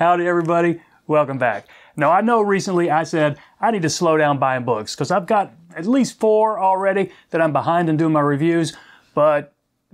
Howdy, everybody. Welcome back. Now, I know recently I said I need to slow down buying books because I've got at least four already that I'm behind in doing my reviews, but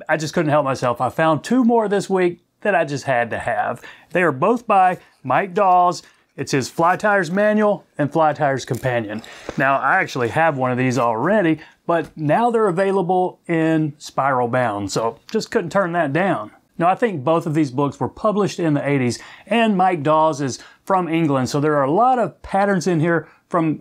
I just couldn't help myself. I found two more this week that I just had to have. They are both by Mike Dawes. It's his Fly Tier's Manual and Fly Tier's Companion. Now, I actually have one of these already, but now they're available in spiral bound, so just couldn't turn that down. Now, I think both of these books were published in the 80s, and Mike Dawes is from England, so there are a lot of patterns in here from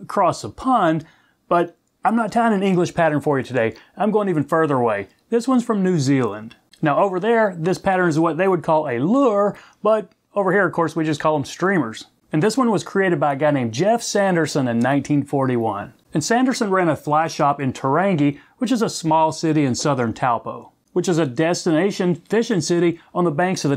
across the pond, but I'm not tying an English pattern for you today. I'm going even further away. This one's from New Zealand. Now, over there, this pattern is what they would call a lure, but over here, of course, we just call them streamers. And this one was created by a guy named Geoff Sanderson in 1941. And Sanderson ran a fly shop in Turangi, which is a small city in southern Taupo which is a destination fishing city on the banks of the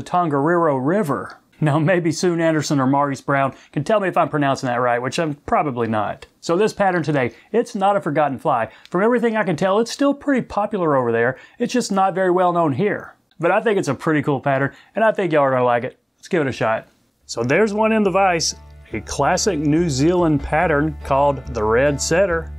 Tongariro River. Now, maybe Sue Anderson or Maurice Brown can tell me if I'm pronouncing that right, which I'm probably not. So this pattern today, it's not a forgotten fly. From everything I can tell, it's still pretty popular over there. It's just not very well known here. But I think it's a pretty cool pattern, and I think y'all are gonna like it. Let's give it a shot. So there's one in the vise, a classic New Zealand pattern called the Red Setter.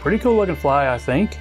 Pretty cool looking fly, I think.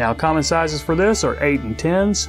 Now common sizes for this are 8 and 10s,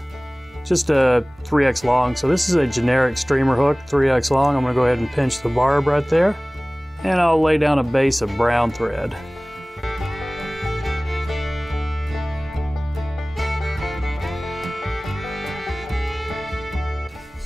just a 3x long. So this is a generic streamer hook, 3x long. I'm going to go ahead and pinch the barb right there. And I'll lay down a base of brown thread.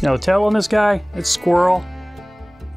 Now the tail on this guy, it's squirrel.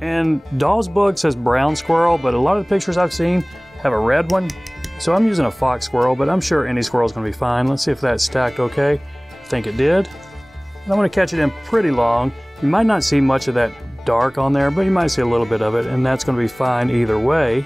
And Dawes book says brown squirrel, but a lot of the pictures I've seen have a red one. So I'm using a fox squirrel, but I'm sure any squirrel is going to be fine. Let's see if that stacked okay. I think it did. And I'm going to catch it in pretty long. You might not see much of that dark on there, but you might see a little bit of it, and that's going to be fine either way.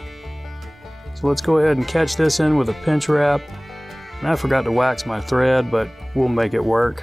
So let's go ahead and catch this in with a pinch wrap. And I forgot to wax my thread, but we'll make it work.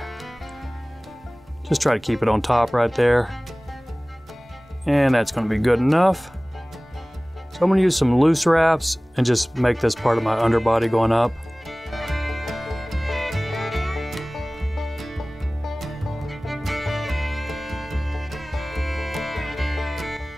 Just try to keep it on top right there. And that's going to be good enough. So I'm going to use some loose wraps and just make this part of my underbody going up.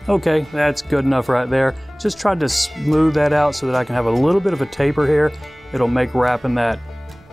Okay, that's good enough right there. Just tried to smooth that out so that I can have a little bit of a taper here. It'll make wrapping that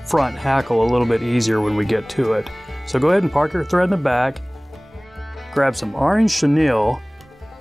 front hackle a little bit easier when we get to it. So go ahead and park your thread in the back, grab some orange chenille,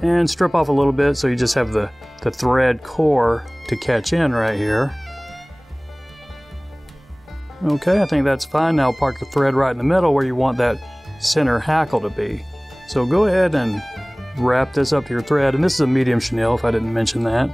and strip off a little bit so you just have the the thread core to catch in right here. Okay, I think that's fine. Now park the thread right in the middle where you want that center hackle to be. So go ahead and wrap this up to your thread. And this is a medium chenille if I didn't mention that.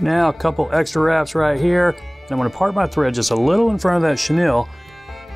Now a couple extra wraps right here. And I'm going to part my thread just a little in front of that chenille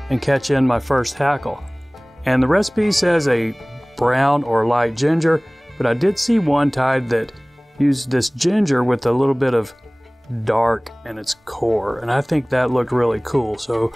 and catch in my first hackle. And the recipe says a brown or light ginger, but I did see one tied that used this ginger with a little bit of dark in its core, and I think that looked really cool. So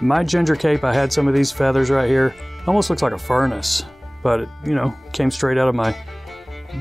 my ginger cape, I had some of these feathers right here. Almost looks like a furnace, but it, you know, came straight out of my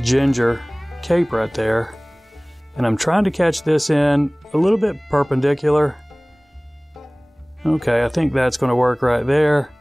ginger cape right there. And I'm trying to catch this in a little bit perpendicular Okay, I think that's going to work right there.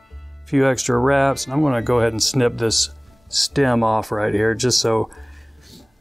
A few extra wraps, and I'm going to go ahead and snip this stem off right here just so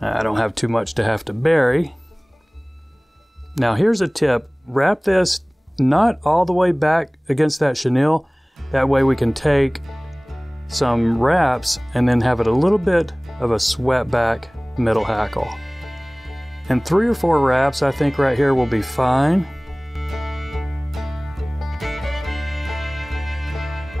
I don't have too much to have to bury. Now here's a tip. Wrap this not all the way back against that chenille. That way we can take some wraps and then have it a little bit of a swept back middle hackle. And three or four wraps I think right here will be fine.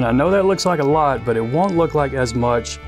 And I know that looks like a lot, but it won't look like as much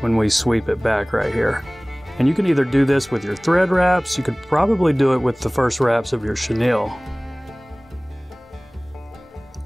when we sweep it back right here. And you can either do this with your thread wraps, you could probably do it with the first wraps of your chenille.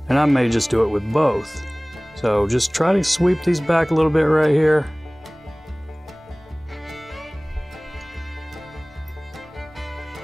And I may just do it with both. So just try to sweep these back a little bit right here.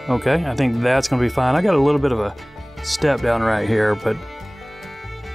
Okay, I think that's gonna be fine. I got a little bit of a step down right here, but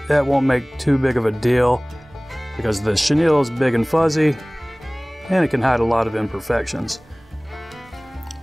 that won't make too big of a deal because the chenille is big and fuzzy and it can hide a lot of imperfections.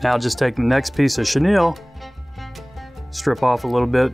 Now just take the next piece of chenille, strip off a little bit,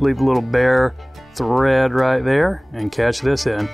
leave a little bare thread right there and catch this in.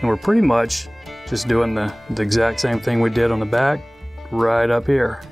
And we're pretty much just doing the, the exact same thing we did on the back right up here.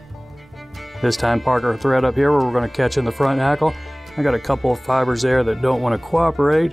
This time park our thread up here where we're going to catch in the front hackle. I got a couple of fibers there that don't want to cooperate,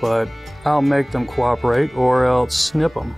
but I'll make them cooperate or else snip them.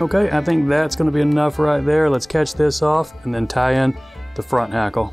Okay, I think that's going to be enough right there. Let's catch this off and then tie in the front hackle.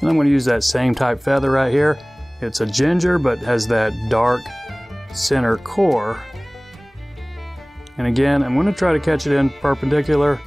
And I'm going to use that same type feather right here. It's a ginger, but has that dark center core. And again, I'm going to try to catch it in perpendicular,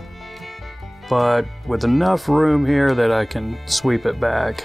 but with enough room here that I can sweep it back.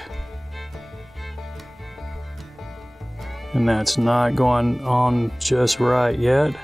And that's not going on just right yet.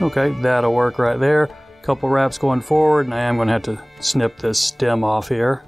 Okay, that'll work right there. Couple wraps going forward, and I am going to have to snip this stem off here.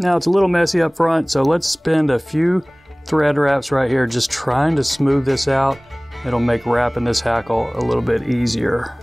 Now it's a little messy up front, so let's spend a few thread wraps right here just trying to smooth this out. It'll make wrapping this hackle a little bit easier.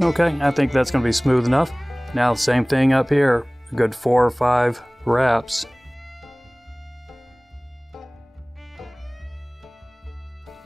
Okay, I think that's going to be smooth enough. Now same thing up here, a good four or five wraps.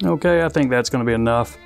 Okay, I think that's going to be enough.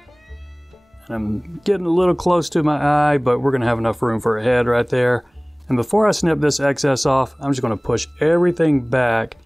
And I'm getting a little close to my eye, but we're going to have enough room for a head right there. And before I snip this excess off, I'm just going to push everything back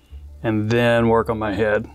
and then work on my head.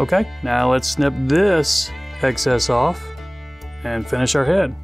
Okay, now let's snip this excess off and finish our head.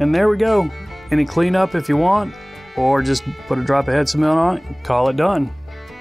And there we go. Any cleanup if you want, or just put a drop of head cement on it, call it done.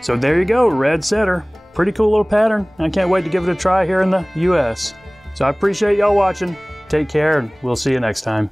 So there you go, red setter. Pretty cool little pattern. I can't wait to give it a try here in the US. So I appreciate y'all watching. Take care and we'll see you next time.